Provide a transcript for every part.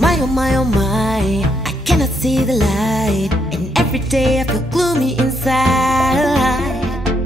my, oh my, oh my, I cannot see the light. And every day I feel gloomy inside.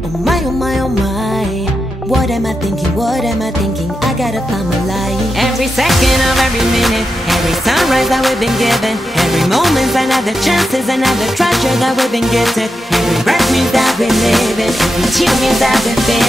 Oh my, oh my, oh my, what am I thinking? What am I thinking? I gotta find my light. Every second of every minute, every sunrise that we've been given, every moment's another chance is another treasure that we've been gifted. Every breath means that we're living, every tear means that we're feeling.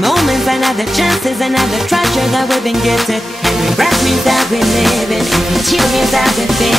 moments, another chances, another treasure that we've been gifted. Every breath means that we live living, every tear means that we feel.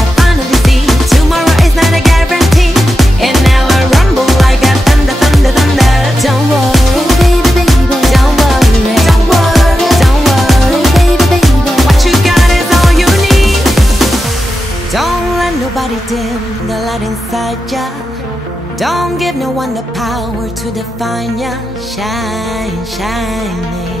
ya. Don't give no one the power to define ya. Shine, shine.